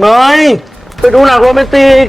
เมยไปดูหนังโรแมนติก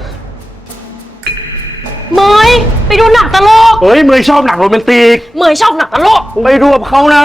เมยไปดูหนังตลก เฮ้ยเมยชอบหนังโรแมนติกเมยชอบหนังตลก ไปดูกับเขานะ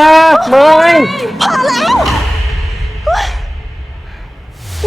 เมย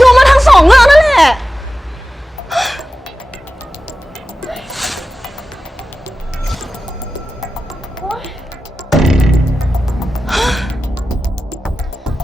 ดูมาทั้งสองเรื่องนั่นแหละ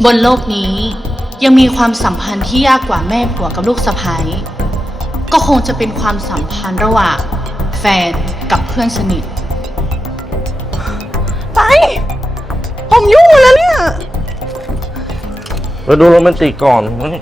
บนโลกนี้ ยังมีความสัมพันธ์ที่ยากกว่าแม่ผัวกับลูกสะใภ้ก็คงจะเป็นความสัมพันธ์ระหว่างแฟนกับเพื่อนสนิท ไป ผมยุ่งแล้วเนี่ยไปดูโรแมนติกก่อนเฮ้ย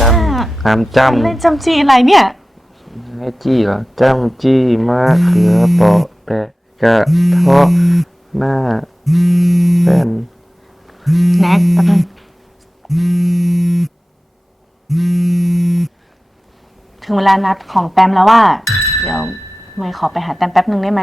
จำห้ามจำเล่นจำจีอะไรเนี่ย ให้จี้เหรอจำจี้มะเขือเปาะแปะกระเทาะหน้าแฟนแน็กแป๊บนึงถึงเวลานัดของแตมแล้วว่า เดี๋ยวเมย์ขอไปหาแตมแป๊บนึงได้ไหม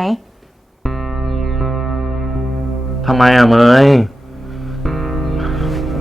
ทำไมอะเมย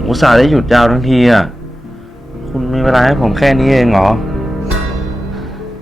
อุตส่าห์ได้หยุดยาวทั้งทีอะ คุณมีเวลาให้ผมแค่นี้เองเหรอ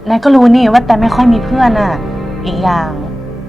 แน็กก็รู้นี่ว่าแตมไม่ค่อยมีเพื่อนอะ อีกอย่าง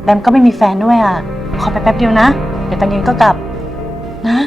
แตมก็ไม่มีแฟนด้วยอะ ขอไปแป๊บเดียวนะ เดี๋ยวตอนเย็นก็กลับ นะ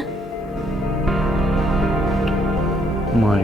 เมย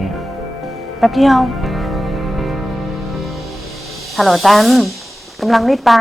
แป๊บเดียว ฮัลโหลแตมกำลังรีบไป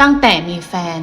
ตั้งแต่มีแฟน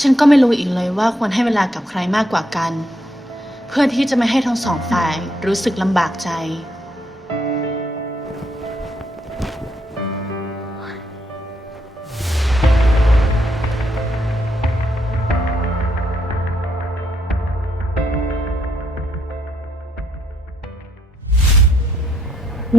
ฉันก็ไม่รู้อีกเลยว่าควรให้เวลากับใครมากกว่ากัน เพื่อที่จะไม่ให้ทั้งสองฝ่ายรู้สึกลำบากใจ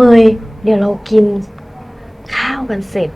เมยเดี๋ยวเรากินข้าวกันเสร็จ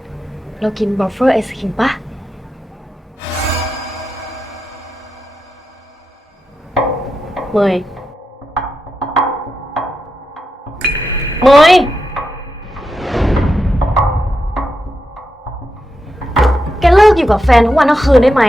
เรากินบัฟเฟอร์ไอศครีมปะเมยเมยแกเลิกอยู่กับแฟนทุกวันทั้งคืนได้ไหม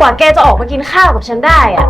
กว่าแกจะออกมากินข้าวกับฉันได้อะ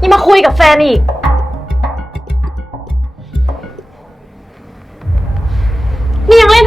ยังมาคุยกับแฟนอีก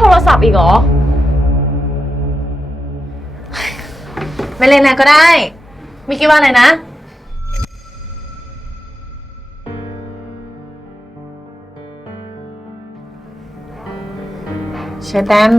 โทรศัพท์อีกเหรอ ไม่เล่นนะก็ได้ไม่คิดว่าอะไรนะ เชอร์แตม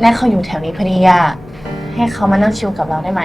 แน่เขาอยู่แถวนี้พอดีอะให้เขามานั่งชิลกับเราได้ไหม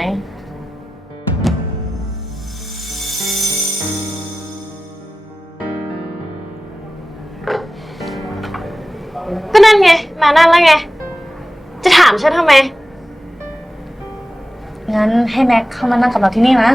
มานั่นแล้วไง จะถามฉันทำไม งั้นให้แม็กเข้ามานั่งกับเราที่นี่นะ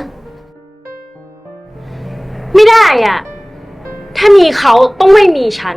ไม่ได้อะ ถ้ามีเขาต้องไม่มีฉัน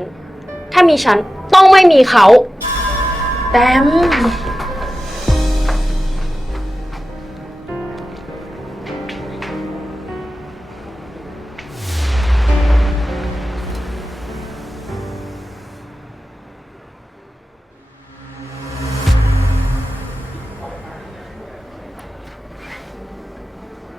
ถ้ามีฉันต้องไม่มีเขา แตม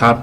ครับ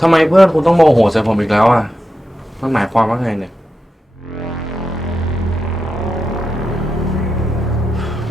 ทำไมเพื่อนคุณต้องโมโหใส่ผมอีกแล้วอะมันหมายความว่าไงเนี่ย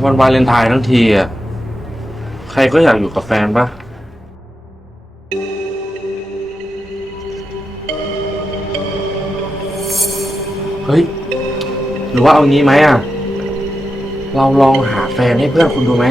วันวาเลนไทน์ทั้งทีอะ ใครก็อยากอยู่กับแฟนปะเฮ้ย หรือว่าเอางี้ไหมอะ เราลองหาแฟนให้เพื่อนคุณดูไหม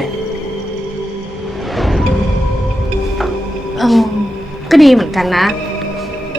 ก็ดีเหมือนกันนะ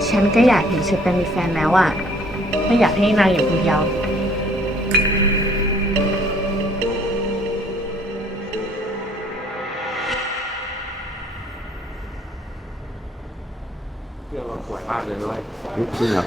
ฉันก็อยากเห็นเชอร์แตมมีแฟนแล้วอะไม่อยากให้นางอยู่คนเดียวเพื่อนเราสวยมากเลยด้วยจริงเหรอ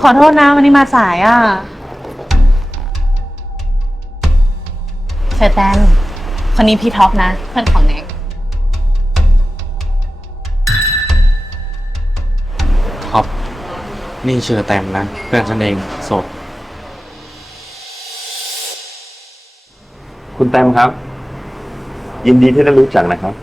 ขอโทษนะวันนี้มาสายอะ เธอแตมคนนี้พี่ท็อปนะเพื่อนของแน็กท็อปนี่เชื่อแตมนะ เพื่อนฉันเองสด คุณแตมครับ ยินดีที่ได้รู้จักนะครับ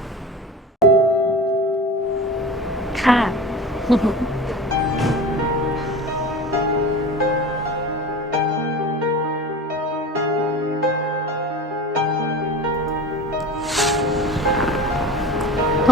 ค่ะ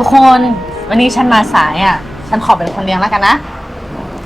ทุกคนวันนี้ฉันมาสายอะ ฉันขอเป็นคนเลี้ยงแล้วกันนะ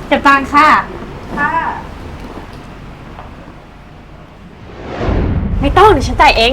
เก็บตังค์ค่ะ ค่ะ ไม่ต้องเดี๋ยวฉันจ่ายเอง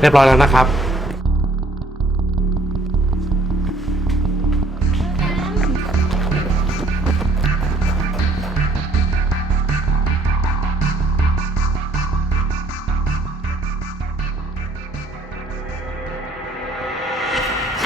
เรียบร้อยแล้วนะครับ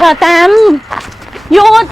อแตมหยุด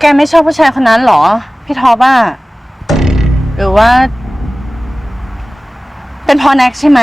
แกไม่ชอบผู้ชายคนนั้นเหรอ พี่ทอป่ะหรือว่า เป็นพอแน็กใช่ไหม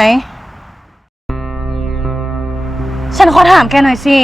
ฉันขอถามแกหน่อยสิ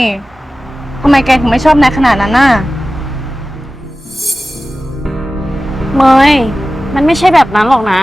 ทำไมแกถึงไม่ชอบแน็กขนาดนั้นน่ะ เมยมันไม่ใช่แบบนั้นหรอกนะ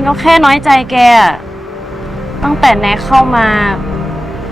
ฉันก็แค่น้อยใจแก ตั้งแต่แน็กเข้ามา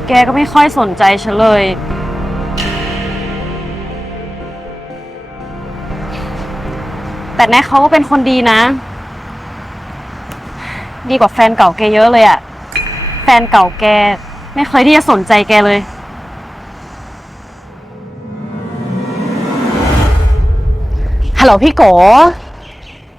แกก็ไม่ค่อยสนใจฉันเลย แต่แน็กเขาก็เป็นคนดีนะ ดีกว่าแฟนเก่าแกเยอะเลยอะแฟนเก่าแกไม่เคยที่จะสนใจแกเลย ฮัลโหลพี่โก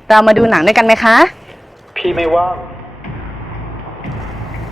เรามาดูหนังด้วยกันไหมคะ พี่ไม่ว่าง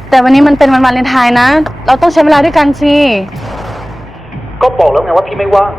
แต่วันนี้มันเป็นวันวาเลนไทน์นะ เราต้องใช้เวลาด้วยกันสิ ก็บอกแล้วไงว่าพี่ไม่ว่าง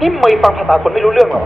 นี่เมย์ฟังภาษาคนไม่รู้เรื่องเหรอ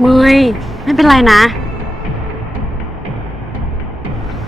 เมยไม่เป็นไรนะ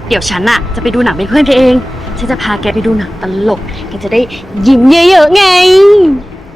เดี๋ยวฉันอะจะไปดูหนังเป็นเพื่อนแกเอง ฉันจะพาแกไปดูหนังตลก แกจะได้ยิ้มเยอะๆไง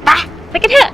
ไปไปกันเถอะ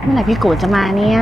เมื่อไหร่พี่โกจะมาเนี่ย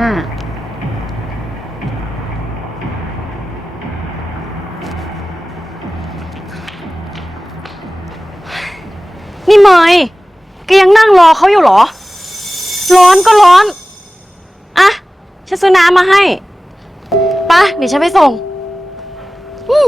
นี่เมยแกยังนั่งรอเขาอยู่เหรอ ร้อนก็ร้อน ฉันซื้อน้ำมาให้ไปะเดี๋ยวฉันไปส่ง อืม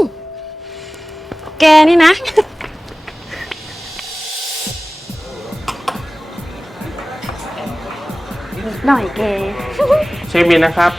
แกนี่นะ หน่อยแก เชคบินนะครับ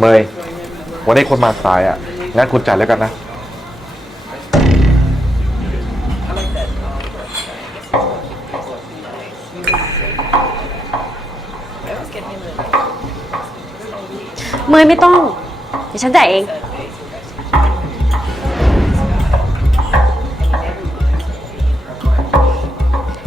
เมยวันนี้คนมาสายอะ งั้นคุณจ่ายแล้วกันนะ เมยไม่ต้อง เดี๋ยวฉันจ่ายเอง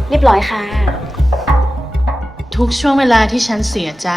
เรียบร้อยค่ะ ทุกช่วงเวลาที่ฉันเสียใจ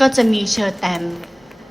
ก็จะมีเชอร์แตม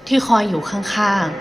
ที่คอยอยู่ข้างๆ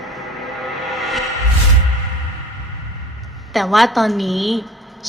แต่ว่าตอนนี้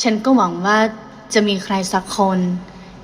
ฉันก็หวังว่าจะมีใครสักคน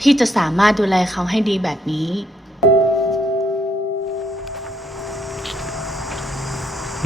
ที่จะสามารถดูแลเขาให้ดีแบบนี้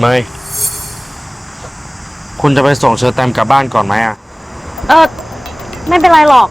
เมยคุณจะไปส่งเชอแตมกลับบ้านก่อนไหมอะ เออไม่เป็นไรหรอก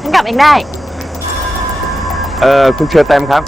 ฉันกลับเองได้ เอ่อคุณเชอร์แตมครับ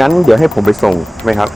งั้นเดี๋ยวให้ผมไปส่งไหมครับ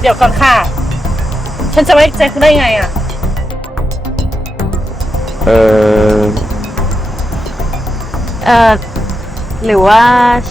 เดี๋ยวก่อนค่ะ ฉันจะไว้ใจคุณได้ไงอะ เอ่อ เออ หรือว่า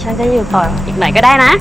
ฉันจะอยู่ต่ออีกหน่อยก็ได้นะ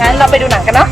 งั้นเราไปดูหนังกันเนาะ